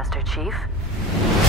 Master Chief.